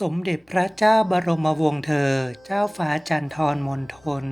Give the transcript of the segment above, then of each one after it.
สมเด็จพระเจ้าบรมวงศ์เธอ เจ้าฟ้าจันทรมณฑล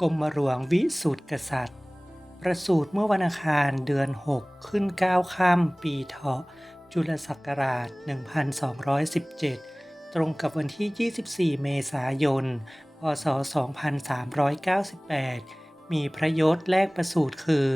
กรมหลวงวิสุทธิกษัตริย์ ประสูติเมื่อวันอังคารเดือน 6 ขึ้น9ค่ำปีเถาะ จุลศักราช 1217 ตรงกับวันที่ 24 เมษายน พศ 2398 มีพระยศแรกประสูติคือ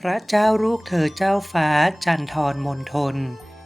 พระเจ้าลูกเธอเจ้าฟ้าจันทรมณฑล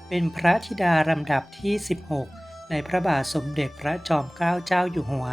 เป็นพระธิดาลำดับที่ 16 ในพระบาทสมเด็จพระจอมเกล้าเจ้าอยู่หัว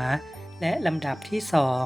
และลำดับที่สอง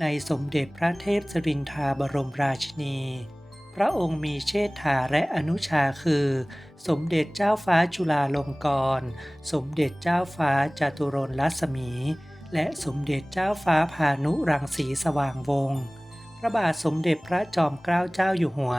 ในสมเด็จพระเทพสรินทราบรมราชินี พระองค์มีเชษฐาและอนุชาคือ สมเด็จเจ้าฟ้าจุฬาลงกรณ์สมเด็จเจ้าฟ้าจตุรนลัศมี และสมเด็จเจ้าฟ้าพานุรังสีสว่างวงศ์พระบาทสมเด็จพระจอมเกล้าเจ้าอยู่หัว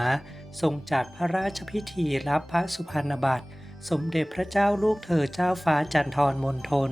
ทรงจัดพระราชพิธีรับพระสุพรรณบัตร สมเด็จพระเจ้าลูกเธอเจ้าฟ้าจันทรมณฑล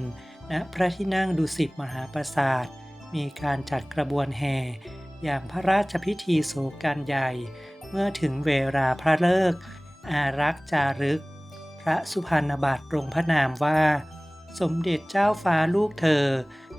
ณพระที่นั่งดุสิตมหาปราสาท มีการจัดกระบวนแห่ อย่างพระราชพิธีโศกการใหญ่ เมื่อถึงเวลาพระเลิก อารักษ์จารึก พระสุพรรณบัตรลงพระนามว่า สมเด็จเจ้าฟ้าลูกเธอ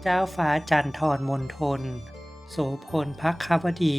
เจ้าฟ้าจันทรมณฑลโสพลพักควดี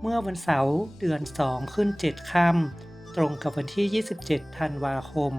เมื่อวันเสาร์เดือนสองขึ้นเจ็ดค่ำ ตรงกับวันที่ 27 ธันวาคม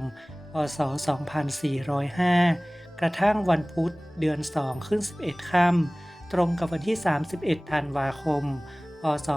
พศ 2405 กระทั่งวันพุธเดือนสองขึ้น 11 ค่ำ ตรงกับวันที่ 31 ธันวาคม พศ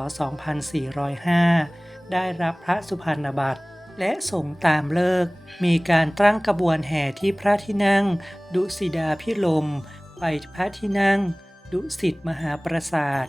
2405 ได้รับพระสุพรรณบัตรและสงตามเลิก มีการตั้งกระบวนแห่ที่พระที่นั่ง ดุสิดาพิลม ไปพระที่นั่ง ดุสิตมหาปราสาท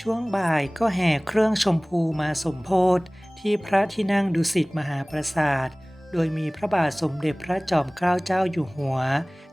ช่วงบ่ายก็แห่เครื่องชมพูมาสมโพธิที่พระที่นั่งดุสิตมหาปราสาท โดยมีพระบาทสมเด็จพระจอมเกล้าเจ้าอยู่หัว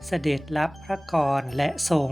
เสด็จรับพระกรและทรง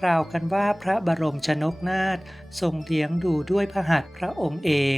กล่าวกันว่าพระบรมชนกนาถทรงเลี้ยงดูด้วยพระหัตถ์พระองค์เอง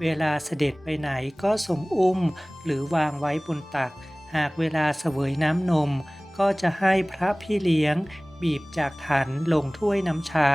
เวลาเสด็จไปไหนก็ทรงอุ้ม หรือวางไว้บนตัก หากเวลาเสวยน้ำนม ก็จะให้พระพี่เลี้ยงบีบจากถันลงถ้วยน้ำชา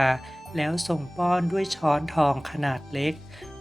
แล้วส่งป้อนด้วยช้อนทองขนาดเล็ก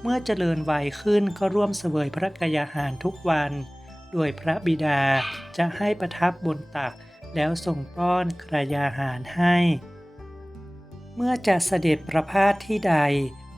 เมื่อเจริญวัยขึ้นก็ร่วมเสวยพระกยาหารทุกวัน โดยพระบิดาจะให้ประทับบนตัก แล้วส่งป้อนกระยาหารให้ เมื่อจะเสด็จประพาสที่ใด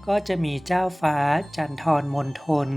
ก็จะมีเจ้าฟ้าจันทรมณฑล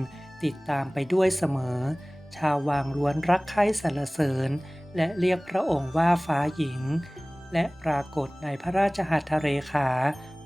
ติดตามไปด้วยเสมอ ชาววางล้วนรักใคร่สรรเสริญ และเรียกพระองค์ว่าฟ้าหญิงและปรากฏในพระราชหัตถเรขา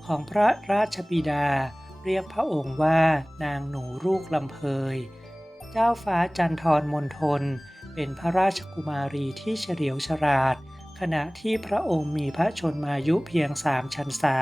ของพระราชบิดา เรียกพระองค์ว่านางหนูลูกลำเพย เจ้าฟ้าจันทรมณฑลเป็นพระราชกุมารีที่เฉลียวฉลาด ขณะที่พระองค์มีพระชนมายุเพียงสามชันษา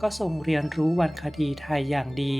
ก็ทรงเรียนรู้วรรณคดีไทยอย่างดี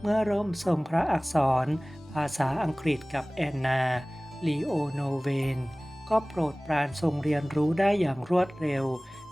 เมื่อเริ่มทรงพระอักษร ภาษาอังกฤษกับแอนนาลีโอโนเวนก็โปรดปรานทรงเรียนรู้ได้อย่างรวดเร็ว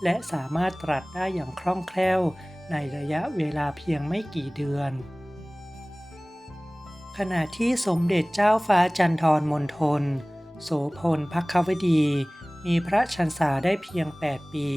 และสามารถตรัสได้อย่างคล่องแคล่ว ในระยะเวลาเพียงไม่กี่เดือน ขณะที่สมเด็จเจ้าฟ้าจันทรมณฑลโสพลพักควดี มีพระชันษาได้เพียง 8 ปี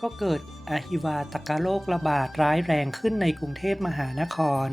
ก็เกิดอหิวาตกโรคระบาดร้ายแรงขึ้นในกรุงเทพมหานคร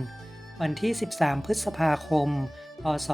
วันที่ 13 พฤษภาคม พศ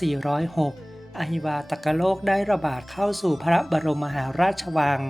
2406 อหิวาตกโรคได้ระบาดเข้าสู่พระบรมมหาราชวัง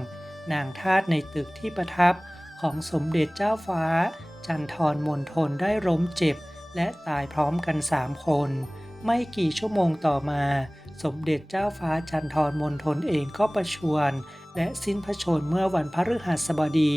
นางทาสในตึกที่ประทับ ของสมเด็จเจ้าฟ้า จันทรมณฑลได้ล้มเจ็บ และตายพร้อมกันสามคน ไม่กี่ชั่วโมงต่อมา สมเด็จเจ้าฟ้าจันทรมณฑลเองก็ประชวร และสิ้นพระชนเมื่อวันพฤหัสบดี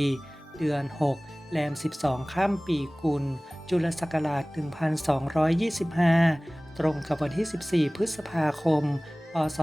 เดือน 6 แรม 12 ข้ามปีกุล จุลศักราช 1225 ตรงกับวันที่ 14 พฤษภาคม พศ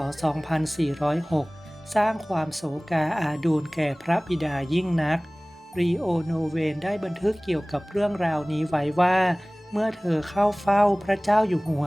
2406 สร้างความโศกาอาดูลแก่พระบิดายิ่งนัก รีโอโนเวนได้บันทึกเกี่ยวกับเรื่องราวนี้ไว้ว่า เมื่อเธอเข้าเฝ้าพระเจ้าอยู่หัว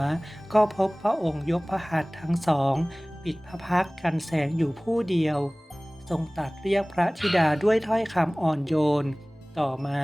ก็พบพระองค์ยกพระหัตถ์ทั้งสอง ปิดพระพักกันแสงอยู่ผู้เดียว ทรงตัดเรียกพระธิดาด้วยถ้อยคำอ่อนโยน ต่อมา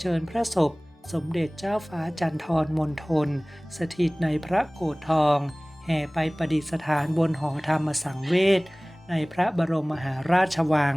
เชิญพระศพสมเด็จเจ้าฟ้าจันทรมณฑลสถิตในพระโกฏทอง แห่ไปประดิษฐานบนหอธรรมสังเวชในพระบรมมหาราชวัง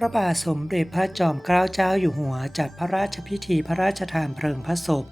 พระบาทสมเด็จพระจอมเกล้าเจ้าอยู่หัว จัดพระราชพิธีพระราชทานเพลิงพระศพ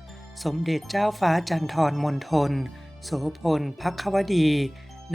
สมเด็จเจ้าฟ้าจันทรมณฑลโสพลพักควดี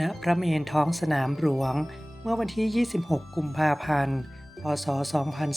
ณพระเมรุท้องสนามหลวง เมื่อวันที่ 26 กุมภาพันธ์ พศ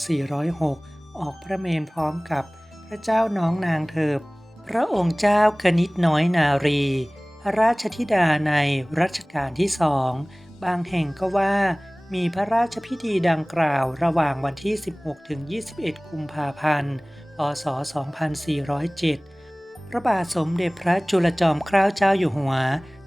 2406 ออกพระเมรุพร้อมกับพระเจ้าน้องนางเถิบพระองค์เจ้ากนิษน้อยนารี พระราชธิดาในรัชกาลที่สอง บางแห่งก็ว่า มีพระราชพิธีดังกล่าวระหว่างวันที่ 16 ถึง 21 กุมภาพันธ์ พศ 2407 พระบาทสมเด็จพระจุลจอมเกล้าเจ้าอยู่หัว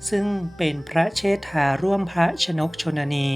ซึ่งเป็นพระเชษฐาร่วมพระชนกชนนี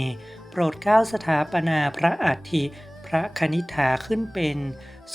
โปรดเกล้าสถาปนาพระอัฐิพระคณิษฐาขึ้นเป็น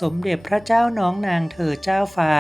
สมเด็จพระเจ้าน้องนางเธอเจ้าฟ้า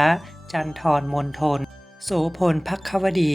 จันทรมณฑลโสพลพักควดี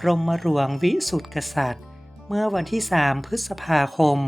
กรมหลวงวิสุทธิกษัตริย์ เมื่อวันที่ 3 พฤษภาคม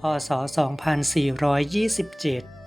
พศ 2427